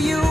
you.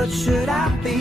But should I be?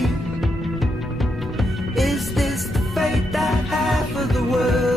Is this the fate that half of the world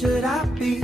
should I be?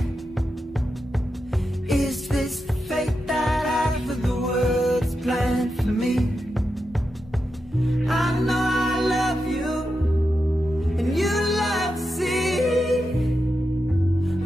Is this the fate that half of the world's planned for me? I know I love you, and you love to see.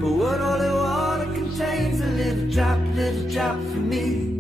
But what all the water contains a little drop, little drop for me.